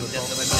and gentlemen.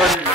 open